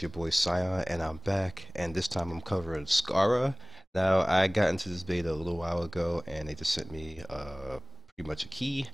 your boy Scion, and I'm back, and this time I'm covering Skara. Now, I got into this beta a little while ago, and they just sent me uh, pretty much a key,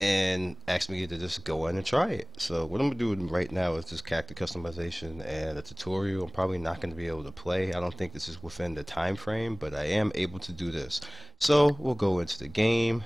and asked me to just go in and try it. So what I'm going to do right now is just character customization and a tutorial. I'm probably not going to be able to play. I don't think this is within the time frame, but I am able to do this. So we'll go into the game,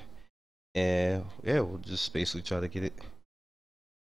and yeah, we'll just basically try to get it,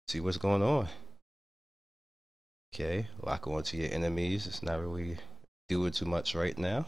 see what's going on. Okay, lock onto your enemies. It's not really doing too much right now.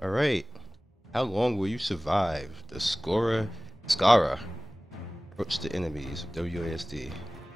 Alright. How long will you survive? The Scorer Skara. Approach the enemies. WASD.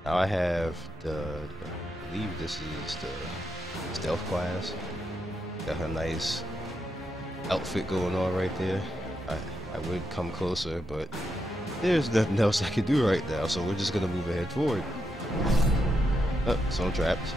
Now I have the, I believe this is the stealth class. Got her nice outfit going on right there. I, I would come closer, but there's nothing else I can do right now, so we're just gonna move ahead forward. Oh, some trapped.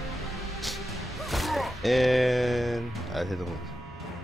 And I hit him.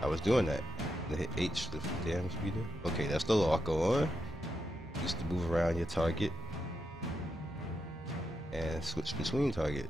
I was doing that. I hit H, the damage meter. Okay, that's the lock on. Used to move around your target. And switch between target.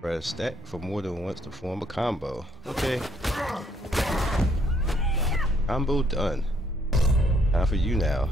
Press that for more than once to form a combo. Okay. Combo done. Time for you now.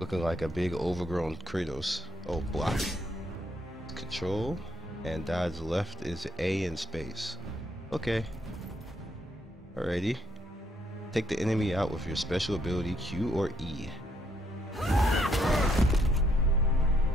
Looking like a big overgrown Kratos. Oh, block. Control. And dodge left is A in space. Okay. Alrighty. Take the enemy out with your special ability Q or E.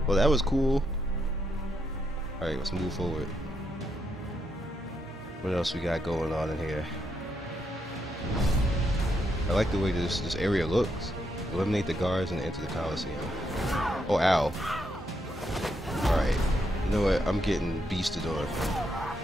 Well, that was cool. Alright, let's move forward. What else we got going on in here? I like the way this this area looks. Eliminate the guards and enter the Coliseum. Oh, ow. Alright. You know what? I'm getting beasted on.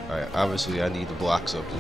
Alright, obviously I need the to block something.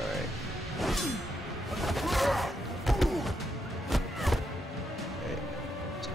Alright.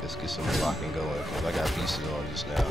Let's get some blocking going, because I got beasted on just now.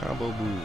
Combo move.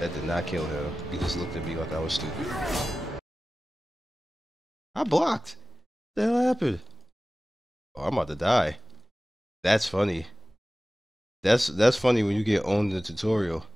That did not kill him. He just looked at me like I was stupid. I blocked. What the hell happened? Oh, I'm about to die. That's funny. That's that's funny when you get owned in the tutorial.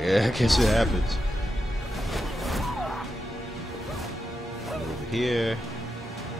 Yeah, I guess it happens. Over here.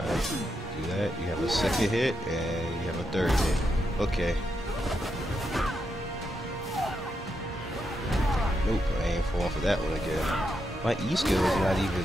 Alright, do that. You have a second hit and you have a third hit. Okay. Nope, I ain't falling for that one again. My E skill is not even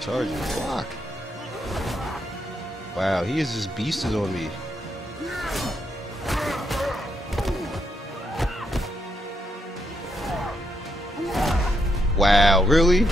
charging block. Wow, he is just beasted on me. Wow, really?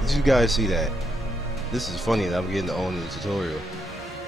Did you guys see that? This is funny that I'm getting to own the tutorial.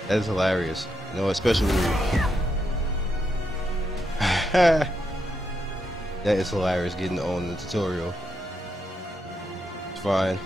That is hilarious. You know, especially that is hilarious getting to own the tutorial fine.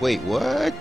Wait, what?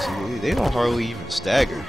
See, they don't hardly even stagger.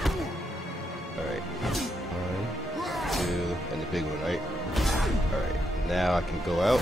Alright. One, two, and the big one, right? Alright, now I can go out.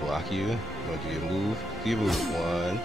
Block you. You to do your move? Do your move. One,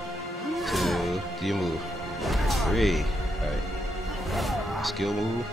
two, do your move. Three. Alright. Skill move.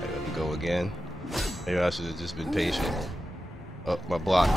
Let me go again. Maybe I should have just been patient. Oh, my block.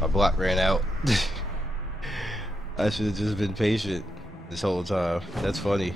My block ran out. I should have just been patient this whole time. That's funny.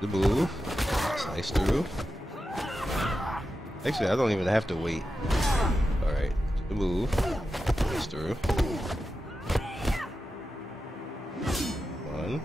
The move. Slice through. Actually, I don't even have to wait. Alright, move. It's through. One,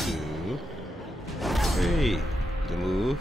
two, three. The move.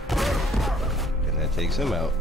And that takes him out.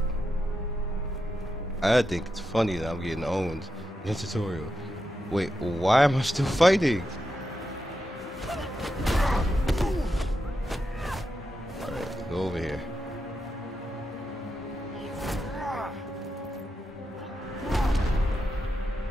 I think it's funny that I'm getting owned in the tutorial. Wait, why am I still fighting? Alright, go over here.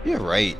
You're right.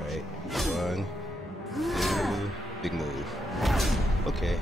Alright, one, two, big move. Okay.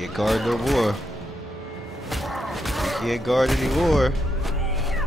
Can't guard no more. You can't guard anymore.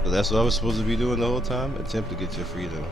So that's what I was supposed to be doing the whole time? Attempt to get your freedom.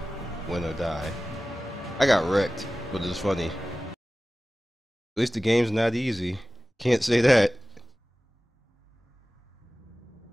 Win or die. I got wrecked, but it's funny. At least the game's not easy. Can't say that.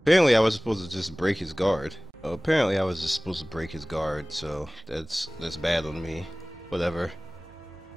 Apparently I was supposed to just break his guard. Well, apparently I was just supposed to break his guard, so that's that's bad on me. Whatever.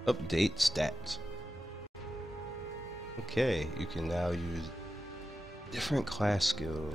Update stats. Okay, you can now use different class skill.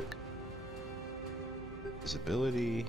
Visibility,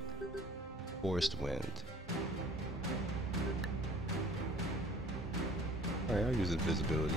Forest Wind. Alright, I'll use invisibility.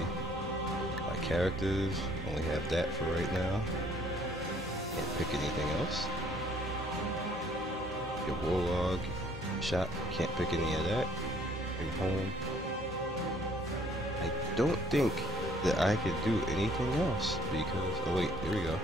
My characters only have that for right now. Can't pick anything else. Your Warlog, shot, can't pick any of that. Bring home. I don't think that I could do anything else because oh wait here we go.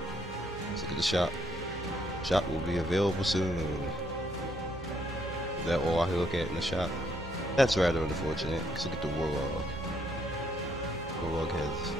Let's look at the shop. Shop will be available soon. That all I can look at in the shop? That's rather unfortunate let's look at the warlog. Warlog has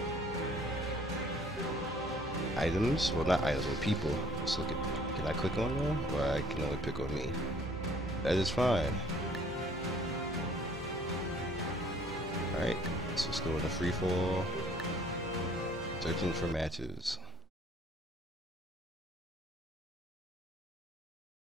items. Well not items but people. Let's look at can I click on them? Or I can only pick on me. That is fine alright let's just go into free fall Searching for matches.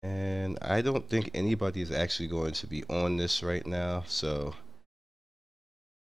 And I don't think anybody is actually going to be on this right now, so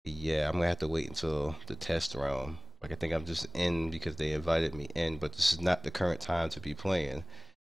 yeah, I'm gonna have to wait until the test round. Like I think I'm just in because they invited me in, but this is not the current time to be playing.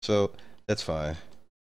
So that's fine.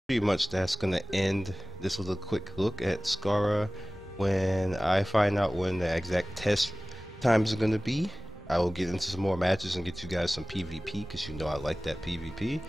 Pretty much that's gonna end this little quick look at Skara when I find out when the exact test times are gonna be. I will get into some more matches and get you guys some PvP because you know I like that PvP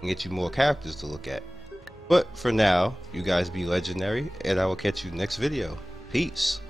and get you more characters to look at. But for now, you guys be legendary and I will catch you next video. Peace.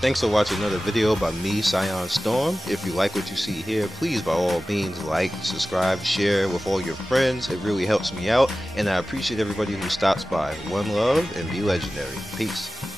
Thanks for watching another video by me, Scion Storm. If you like what you see here, please by all means like, subscribe, share with all your friends. It really helps me out and I appreciate everybody who stops by. One love and be legendary. Peace.